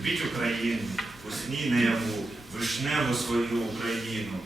любіть Україну, усній наяву, вишневу свою Україну,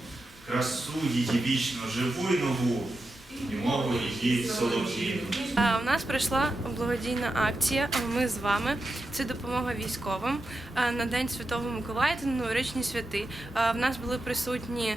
красу її вічно, живу й нову, і мову її солов'їну. У нас пройшла благодійна акція. Ми з вами. Це допомога військовим на день Святого Миколая та новорічні святи. В нас були присутні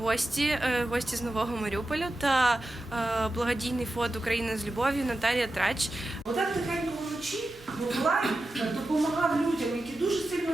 гості, е, гості з Нового Маріуполя та благодійний фонд України з любов'ю Наталія Трач. Отак тихенько вночі буквально допомагав людям, які дуже сильно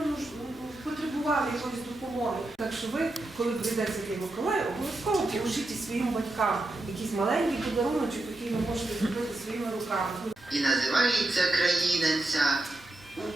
потребували якоїсь допомоги. Так що ви, коли прийде Святий Миколай, обов'язково положіть своїм батькам якийсь маленький подаруночок, який ви можете зробити своїми руками. І називається країна ця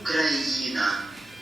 Україна,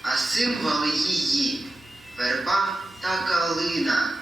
а символи її верба та калина.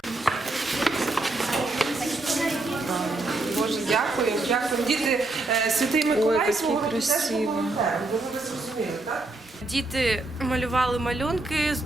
Діти, е, Святий Миколай свого року теж був волонтером. Ви ви зрозуміли, так? Діти малювали малюнки,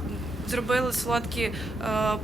зробили солодкі е,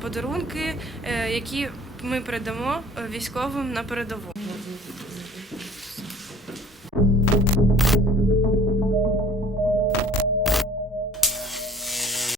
подарунки, е, які ми передамо військовим на передову.